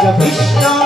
Krishna